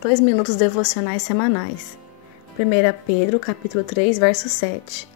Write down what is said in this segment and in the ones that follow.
Dois minutos devocionais semanais. 1 Pedro, capítulo 3, verso 7.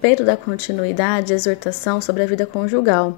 Pedro dá continuidade à exortação sobre a vida conjugal.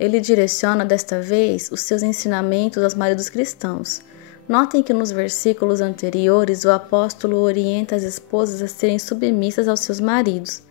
Ele direciona desta vez os seus ensinamentos aos maridos cristãos. Notem que nos versículos anteriores o apóstolo orienta as esposas a serem submissas aos seus maridos.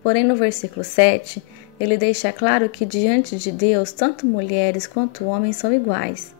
Porém, no versículo 7, ele deixa claro que diante de Deus, tanto mulheres quanto homens são iguais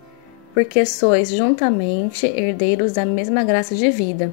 porque sois juntamente herdeiros da mesma graça de vida.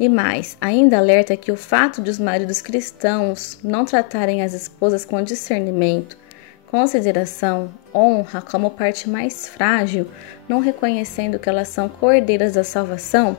E mais, ainda alerta que o fato de os maridos cristãos não tratarem as esposas com discernimento, consideração, honra como parte mais frágil, não reconhecendo que elas são cordeiras da salvação,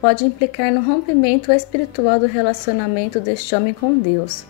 pode implicar no rompimento espiritual do relacionamento deste homem com Deus,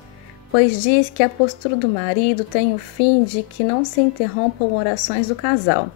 pois diz que a postura do marido tem o fim de que não se interrompam orações do casal.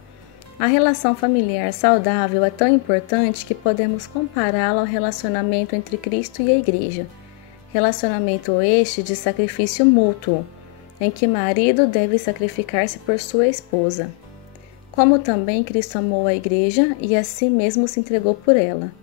A relação familiar saudável é tão importante que podemos compará-la ao relacionamento entre Cristo e a Igreja. Relacionamento este de sacrifício mútuo, em que marido deve sacrificar-se por sua esposa. Como também Cristo amou a Igreja e a si mesmo se entregou por ela.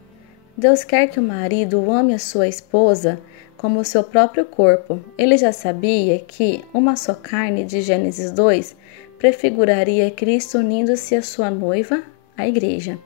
Deus quer que o marido ame a sua esposa como o seu próprio corpo. Ele já sabia que uma só carne de Gênesis 2 prefiguraria Cristo unindo-se à sua noiva, a igreja.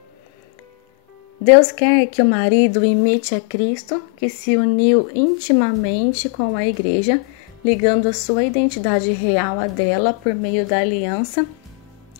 Deus quer que o marido imite a Cristo, que se uniu intimamente com a igreja, ligando a sua identidade real à dela por meio da aliança,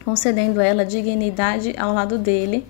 concedendo ela dignidade ao lado dele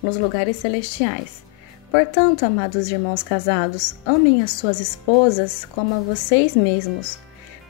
nos lugares celestiais. Portanto, amados irmãos casados, amem as suas esposas como a vocês mesmos.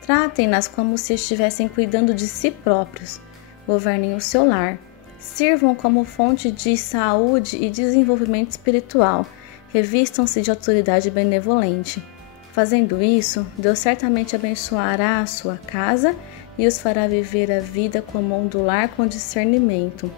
Tratem-nas como se estivessem cuidando de si próprios. Governem o seu lar. Sirvam como fonte de saúde e desenvolvimento espiritual. Revistam-se de autoridade benevolente. Fazendo isso, Deus certamente abençoará a sua casa e os fará viver a vida comum do lar com discernimento,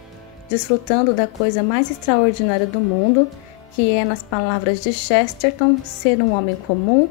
desfrutando da coisa mais extraordinária do mundo, que é, nas palavras de Chesterton, ser um homem comum,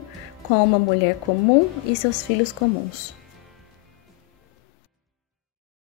com uma mulher comum e seus filhos comuns.